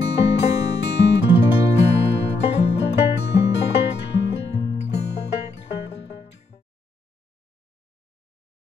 Bye.